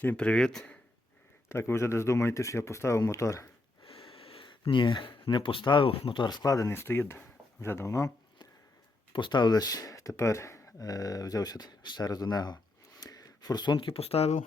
Всім привіт. Так, ви вже десь думаєте, що я поставив мотор. Ні, не поставив. Мотор складений, стоїть вже давно. Поставив тепер е, взявся ще раз до нього. Форсунки поставив.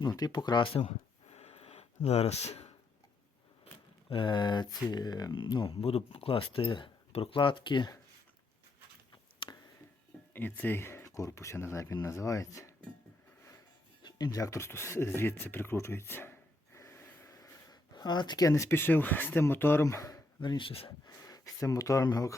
Ну, ти покрасив. Зараз е, ці, ну, буду класти прокладки. І цей корпус, я не знаю, як він називається. Інжектор звідси прикручується. А таке я не спішив з тим мотором. Верніше, з- цим мотором його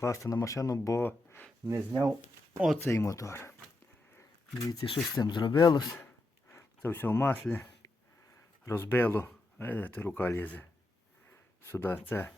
класти на машину, бо не зняв оцей мотор. Дивіться, що з цим зробилось. Це все в маслі. Розбило. Видите, рука лізе. Сюди це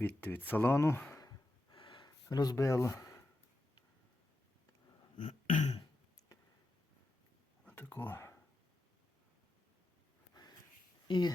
від, від салону розбило. Отако. І,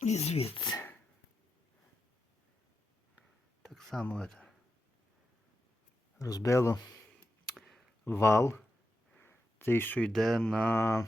і звідси. Так само это. розбило вал. Цей, що йде на,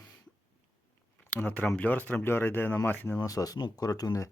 на трамблер. З трамблера йде на масляний насос. Ну, коротше, вони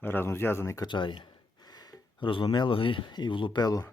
разом зв'язаний качає. Розломило і влупило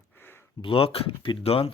блок, піддон.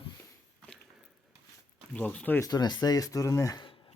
Блок з тої сторони, з цієї сторони,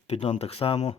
піддон так само.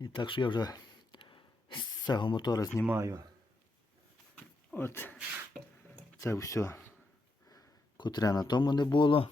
І так що я вже з цього мотора знімаю. От це все, котре на тому не було.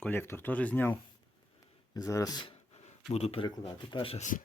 Колектор теж зняв. І зараз буду перекладати. Перше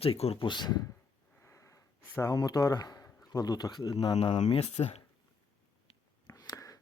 цей корпус з цього мотора кладу так на, на місце.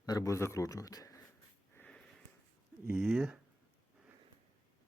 Зараз буду закручувати. І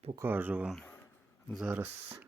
покажу вам зараз.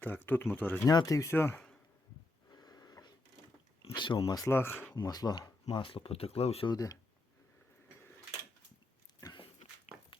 Так, тут мотор знятий все. Все в маслах, в масло, масло потекло всюди.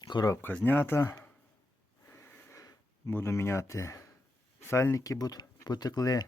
Коробка знята. Буду міняти сальники потекли.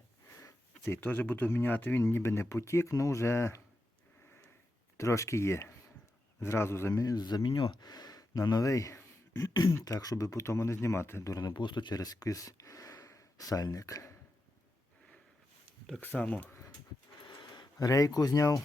Цей теж буду міняти. Він ніби не потік, але вже трошки є. Зразу заміню на новий, так, щоб потім не знімати дурнопусту через якийсь сальник. Так само рейку зняв.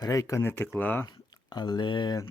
Рейка не текла, але,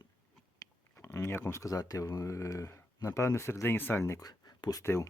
як вам сказати, напевно, в середині сальник пустив.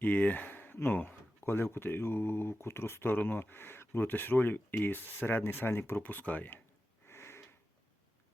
І, ну, коли в котру сторону крутиш руль і середній сальник пропускає.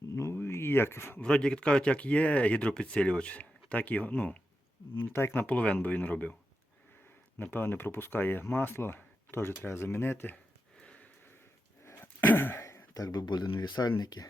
Ну, і як, вроді кажуть, як є гідропідсилювач, так і, ну, так як наполовину би він робив. Напевно, пропускає масло, теж треба замінити. Так би були нові сальники.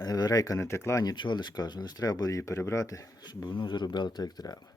Е, Рейка не текла, нічого лиш кажу, лише треба буде її перебрати, щоб воно вже так, як треба.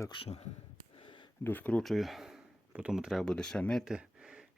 Так що йду скручую, потім треба буде ще мити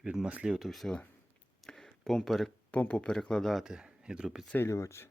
від маслів то все. Помпу, перекладати, гідропідсилювач.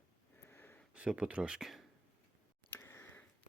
Все потрошки.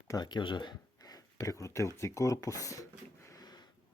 Так, я вже прикрутив цей корпус.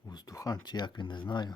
Воздухан чи як він не знаю.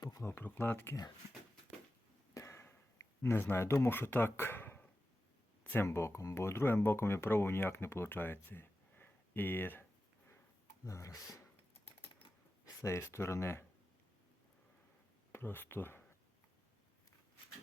Поклав прокладки. Не знаю, думав, що так цим боком, бо другим боком я пробував ніяк не виходить. І зараз з цієї сторони просто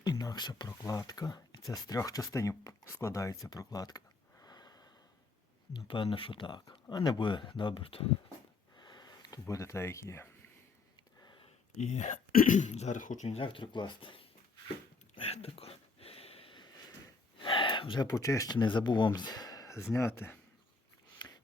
інакша прокладка. І це з трьох частин складається прокладка. Напевно, що так. А не буде добре, то, то буде так, як є. І зараз хочу інжектор класти. Е, Тако. Вже почищений, забув вам зняти.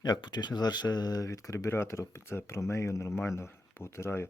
Як почищений, зараз від карбюратора це промию нормально, повтираю.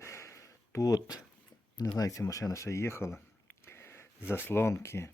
Тут, не знаю, як ця машина ще їхала. Заслонки.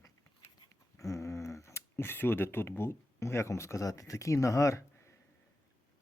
Всюди тут був, ну як вам сказати, такий нагар,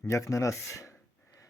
як нараз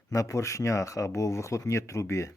на поршнях або в вихлопній трубі.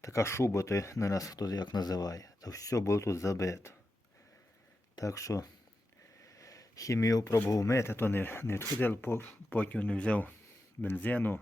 Така шуба, то не раз хто як називає. То все було тут забито. Так що хімію пробував мити, то не, не відходило, по- поки не взяв бензину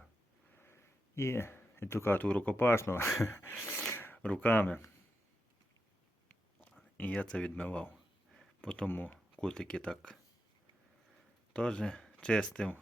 і, і рукопашну руками. І я це відмивав. Потім кутики так теж чистив.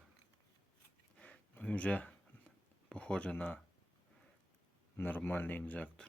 І вже похоже на нормальний інжектор.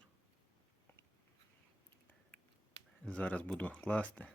Зараз буду класти.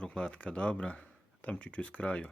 Прокладка добра. Там чуть-чуть з краю.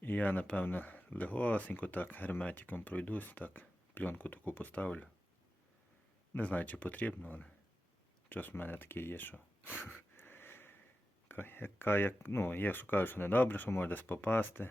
І я, напевно, легосенько так герметиком пройдусь, так, пленку таку поставлю. Не знаю, чи потрібно, але щось в мене таке є, що. Яка, як, ну, якщо кажуть, що недобре, що може десь попасти.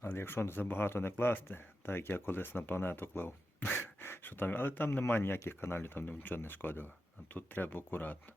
Але якщо забагато не класти, так як я колись на планету клав, що там, але там немає ніяких каналів, там нічого не шкодило. А тут треба акуратно.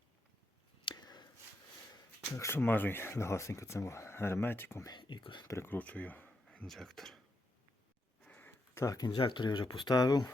Так що мажу легасенько цим герметиком і прикручую інжектор. Так, інжектор я вже поставив.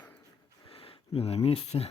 Він на місце.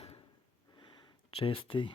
Чистий.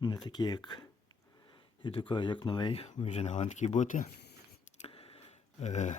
Не такий, як і такий, як новий, він вже не такий бути. Е,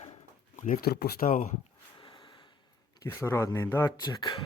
колектор поставив. Кислородний датчик.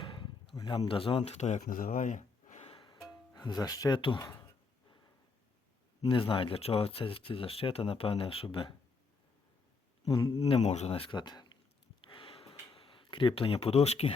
Лямбда-зонд, хто як називає. Защиту. Не знаю для чого це ці защита, напевне, щоб. Ну, не можу навіть сказати. Кріплення подушки.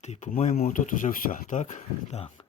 Ти, по-моєму, тут вже все, так? Так.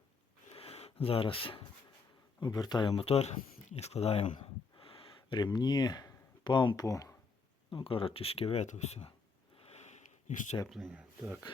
Зараз обертаю мотор і складаємо ремні, помпу. Ну, коротше, шківе, то все. І щеплення. Так.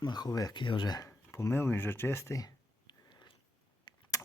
Маховик я вже помив, він вже чистий.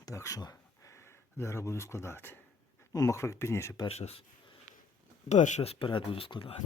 Так що зараз буду складати. Ну, маховик пізніше, перше, перше сперед буду складати.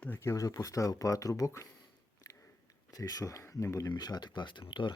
Так, я вже поставив патрубок. Цей, що не буде мішати класти мотор.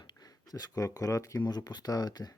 Це ж короткий можу поставити.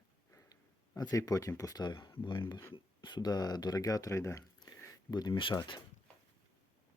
А цей потім поставлю, бо він сюди до радіатора йде і буде мішати.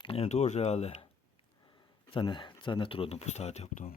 Не дуже, але це не, це не трудно поставити його.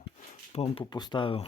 Помпу поставив.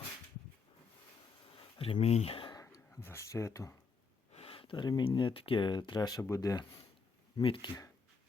Ремінь, защиту. Та ремінь не таке, треба буде мітки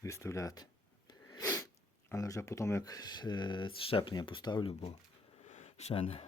виставляти. Але вже потім як е, щеплення поставлю, бо ще не.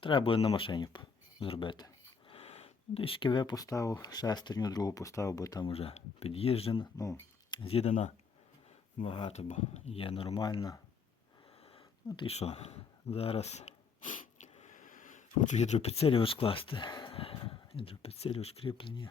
Треба буде на машині зробити. Десь шківе поставив, шестерню другу поставив, бо там вже під'їжджена, ну, з'їдена багато, бо є нормальна. От і що? Зараз хочу гідропідсилювач класти. Гідропідсилювач кріплення.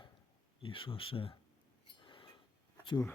І що ще? Цю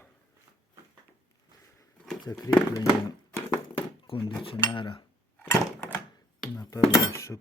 це кріплення кондиціонера. Напевно, що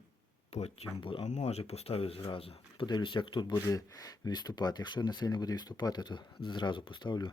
потім буде. А може поставлю зразу. Подивлюся, як тут буде відступати. Якщо не сильно буде відступати, то зразу поставлю,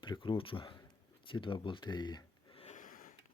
прикручу ці два болти.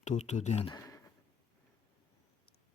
Тут один.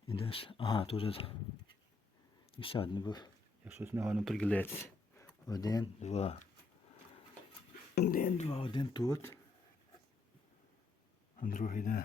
Ідеш. Ага, тут. І ще один, бо я щось негайно приглеться. Один, два. Один, два, один тут. А другий де?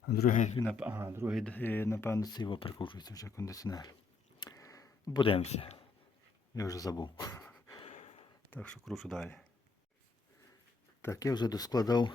А другий, ага, другий, де, напевно, це його прикручується вже кондиціонер. Подивимося. Я вже забув. Так що кручу далі. Так, я вже доскладав.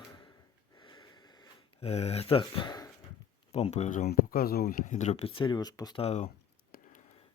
Е, так, помпу я вже вам показував, гідропідсилювач поставив.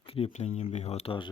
Кріплення б теж.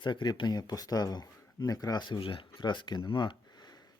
Це кріплення поставив. Не красив вже, краски нема.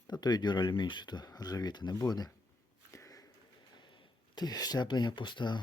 Та той дюралюмінь, що то ржавіти не буде. Ти щеплення поставив.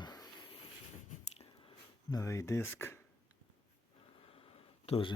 Новий диск. Теж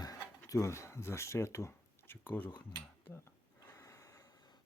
цю защиту чи кожух. ну.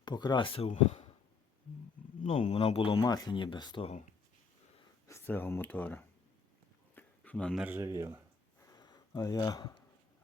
Покрасив. Ну, воно було ніби з того. З цього мотора. Що вона не ржавіла. А я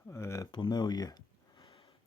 е, помив її.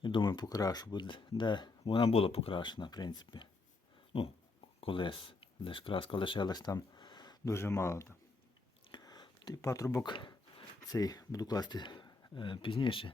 І думаю, покрашу, бо де вона була покрашена, в принципі. Ну, колись. Десь краска лишилась там дуже мало. Там. Той патрубок цей буду класти е, пізніше.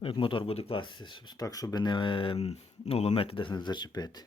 Як мотор буде кластися, так, щоб не е, ну, ломити десь не зачепити.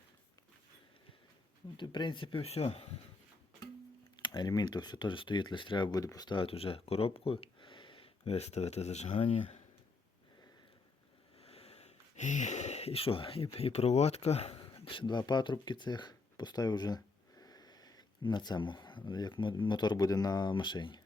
От і в принципі все. Ремінь то все теж стоїть, лише треба буде поставити вже коробку, виставити зажигання. І, і що? І, і проводка. Ще два патрубки цих. Поставив вже на цьому, як мотор буде на машині.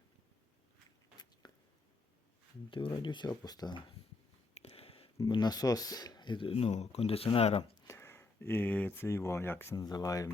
Ти вроді все поставив. Насос ну, кондиціонера і це його, як це називає,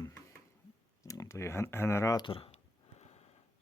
той генератор.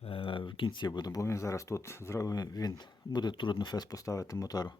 Е, В кінці буде, бо він зараз тут зробить, він буде трудно фес поставити мотору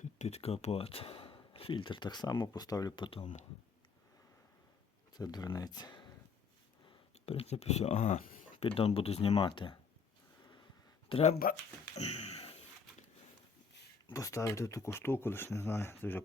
під, під капот. Фільтр так само поставлю по тому. Це дурниця. В принципі, все. Ага, піддон буду знімати. Треба поставити таку штуку, лише не знаю, це вже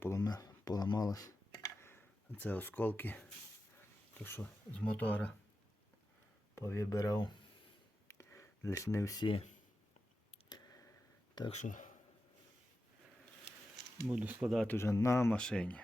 поламалось. Це осколки. То що з мотора повибирав. Лише не всі. Так що буду складати вже на машині.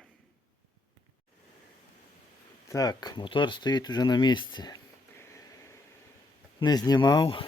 Так, мотор стоїть вже на місці. Не знімав.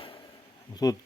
Тут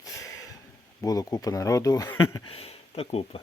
було купа народу. Та купа.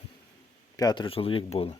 П'ятеро чоловік було.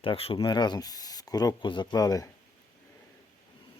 Так що ми разом з коробкою заклали.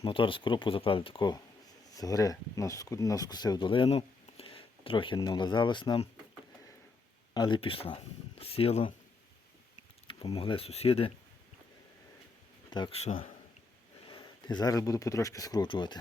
Мотор з коробкою заклали тако згори навску- навскосив долину. Трохи не влазалось нам. Але пішло. Сіло. Помогли сусіди. Так що і зараз буду потрошки скручувати.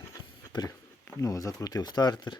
Ну, закрутив стартер.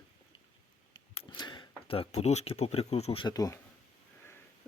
Так, подушки поприкручував ще ту.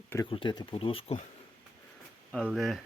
Прикрутити подушку. Але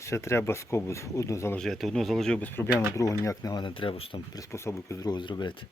ще треба скобу одну заложити. Одну заложив без проблем, а другу ніяк не, треба що там приспособу якусь другу зробити.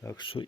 Так що,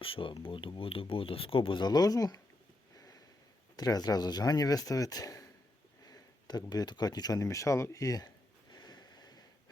що, буду, буду, буду. Скобу заложу. Треба зразу зажигання виставити. Так би так нічого не мішало. І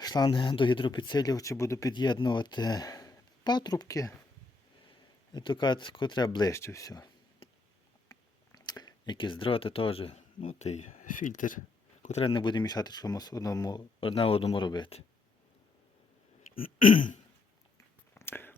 шланг до гідропідсилювача буду під'єднувати патрубки. І така ближче все. Якісь дроти теж. Ну та фільтр, котре не буде мішати чомусь одному, одне одному робити.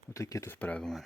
Отакі то справи в мене.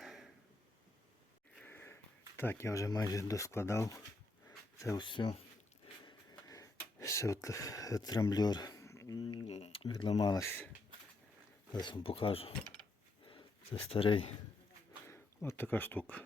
Так, я вже майже доскладав це все. Ще от е, відламалась. Зараз вам покажу. Це старий. От така штука.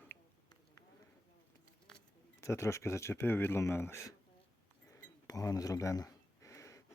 Це трошки зачепив, відломилось. Погано зроблено.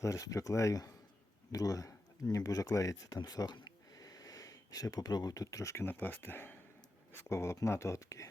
Зараз приклею. Друге, ніби вже клеїться, там сохне. Ще попробую тут трошки напасти скловолокна, то таки.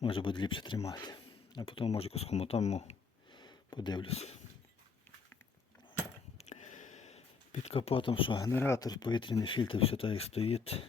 Може буде ліпше тримати. А потім може якось хомутом подивлюсь. Під капотом що генератор, повітряний фільтр, все так і стоїть.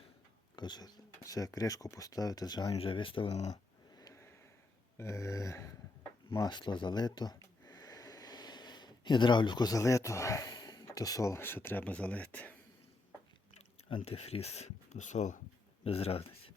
Каже, все, кришку поставити, зжигання вже виставлено. Е, масло залито. Гідравліку залито. Тосол ще треба залити. Антифріз, тосол, без різниці.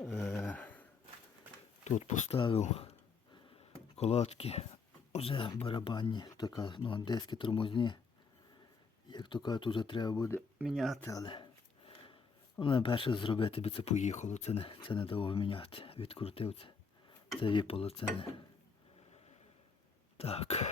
Е, тут поставив колодки вже барабанні, така, ну, диски тормозні. Як то кажуть, вже треба буде міняти, але головне перше зробити, би це поїхало, це не, це не довго міняти. Відкрутив це. Це випало, це не. Так.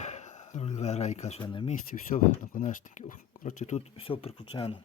Рульова рейка вже на місці, все, наконечники. Коротше, тут все прикручено.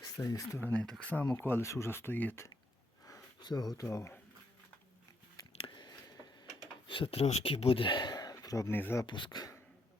З цієї сторони так само, колесо вже стоїть. Все готово. Ще трошки буде пробний запуск.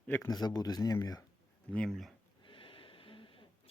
Як не забуду, знімлю, знімлю.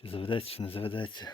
Чи заведеться, чи не заведеться.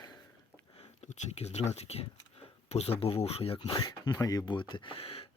Тут ще якісь дротики позабував, що як має, бути.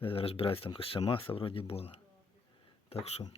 Розбиратися там якась маса вроді була. Так що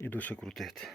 іду ще крутити.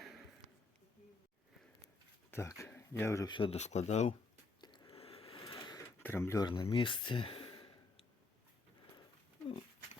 Так, я вже все доскладав. Трамблер на місці.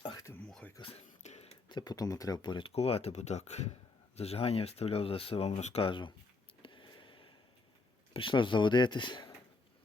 Ах ти муха якась. Це потім треба порядкувати, бо так зажигання вставляв, за все вам розкажу. Прийшлося заводитись.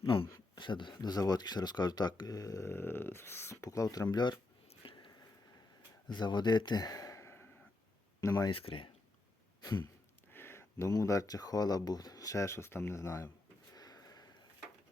Ну, ще до, до заводки ще розкажу. Так, е, поклав трамблер. Заводити немає іскри. Хм. Думав, дати хола або ще щось там, не знаю.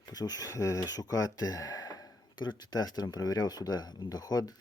Почав е, шукати. Коротше, тестером перевіряв сюди доход,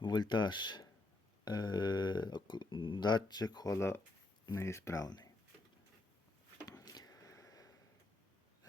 вольтаж, е, датчик хола неісправний.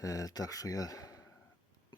Е, так що я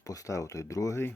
поставив той другий.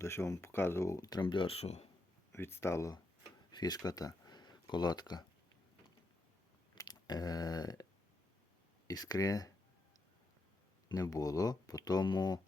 Те, що вам показував трамблер, що відстала фішка та колодка. Е, іскри не було, потім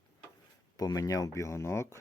поміняв бігунок,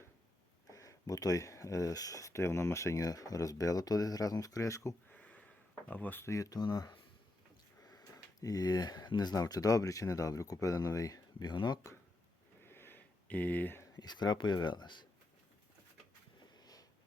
бо той е, стояв на машині, розбило туди разом з кришку, або стоїть вона. І не знав, чи добре, чи не добре. Купили новий бігунок і іскра появилась.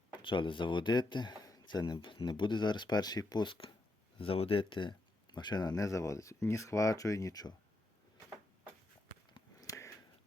Почали заводити. Це не, не буде зараз перший пуск. Заводити. Машина не заводиться. Ні схвачує, нічого.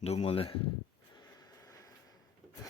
Думали.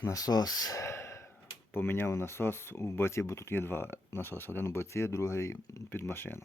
Насос. Поміняв насос у боці, бо тут є два насоси. Один у боці, другий під машину.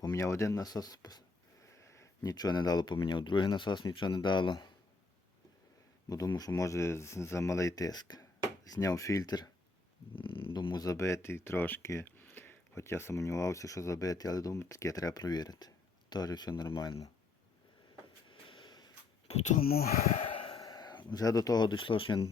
Поміняв один насос, нічого не дало, поміняв другий насос, нічого не дало. Бо думав, що може за малий тиск. Зняв фільтр, думаю, забитий трошки. Хоч я сумнівався, що забитий, але думаю, таке треба провірити. Теж все нормально. Потім вже до того дійшло, що я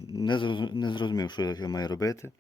не зрозумів, що я маю робити.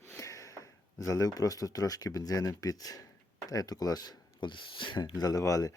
Залив просто трошки бензину під. Та я то колись, колись заливали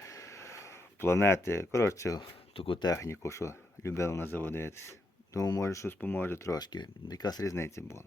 планети. Коротше, таку техніку, що любили на заводитись. Думаю, може щось поможе трошки. Якась різниця була.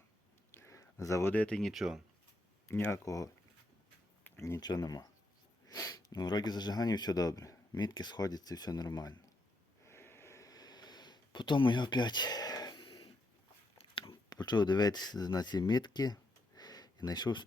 Заводити нічого. Ніякого. Нічого нема. Ну, вроді зажигання все добре. Мітки сходяться, все нормально. Потім я опять почав дивитися на ці мітки і знайшов.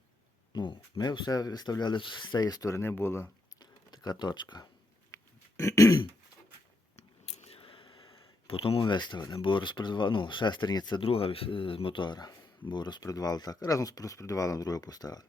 Ну, ми все виставляли з цієї сторони була така точка. Потім виставили, бо розпредвал, ну, шестерня це друга з мотора, бо розпредвал так. Разом з розпредвалом другу поставили.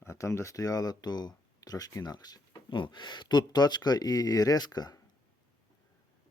А там, де стояла, то трошки інакше. Ну, тут точка і риска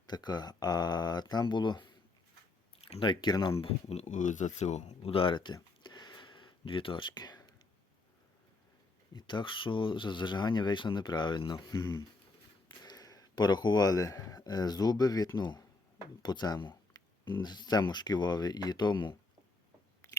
така, а там було. Дай кірном у- у- за це ударити дві точки. І так що зажигання вийшло неправильно. Порахували е, зуби від, ну, по цьому. Цьому шківові і тому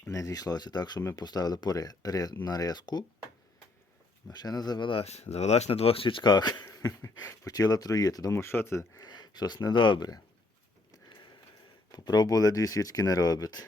не зійшлося. Так що ми поставили по ри- ри- на риску. Машина завелась. Завелась на двох свічках. Почала троїти. Думаю, що це? Щось недобре. Попробували дві свічки не робить.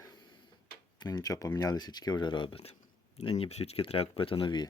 Ну нічого, поміняли свічки вже робить. Ну, ніби свічки треба купити нові.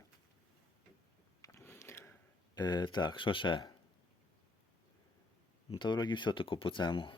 Е, так, що ще? Ну то вроді все тако по цьому.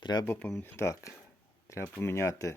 Треба поміняти. Так. Треба поміняти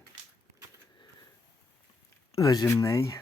вижимний.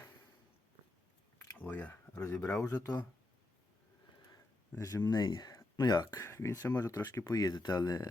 О, я розібрав вже то. Вижимний. Ну як, він ще може трошки поїздити, але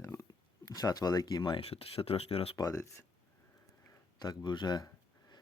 шат великий має, що ще трошки розпадеться. Так би вже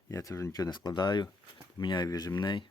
я це вже нічого не складаю. Міняю вижимний.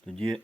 Тоді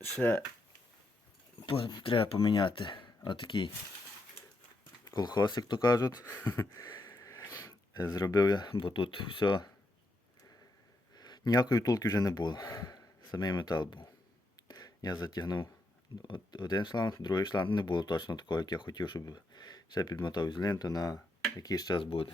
ще треба поміняти отакий колхоз, як то кажуть. Зробив я, бо тут все. Ніякої втулки вже не було. Самий метал був. Я затягнув один шланг, другий шланг не було точно такого, як я хотів, щоб ще підмотав з ленту на якийсь час буде.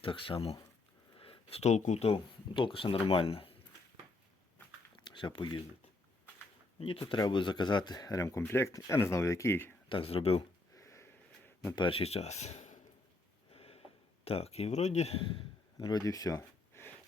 Так само. Втулку то, втулка ще нормальна. Ще поїздить. Мені тут треба буде заказати ремкомплект. Я не знав який. Так зробив на перший час. Так, і вроді, вроді все.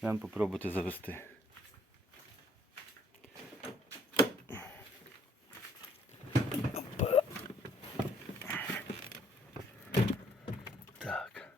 Нам попробувати завести. Опа. Так.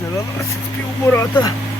Завелася з півборота.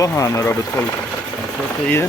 Погано робить коли це є?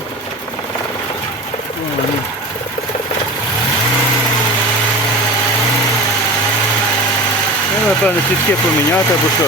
Ну, напевно, свічки поміняти або що.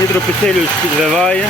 Гідропідсилювач підриває.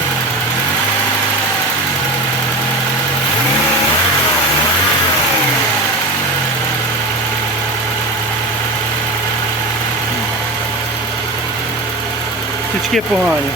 Свічки погані.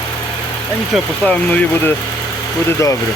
А нічого, поставимо нові, буде, буде добре.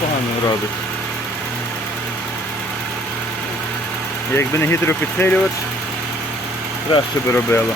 Погано робить. Якби не гідропідсилювач, краще би робило.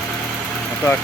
А так.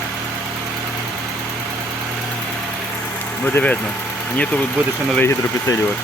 Буде видно. Ні, то буде ще новий гідропідсилювач.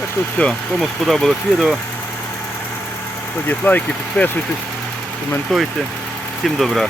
Так то все. Кому сподобалось відео, кладіть лайки, підписуйтесь, коментуйте. Всім добра.